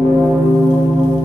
Música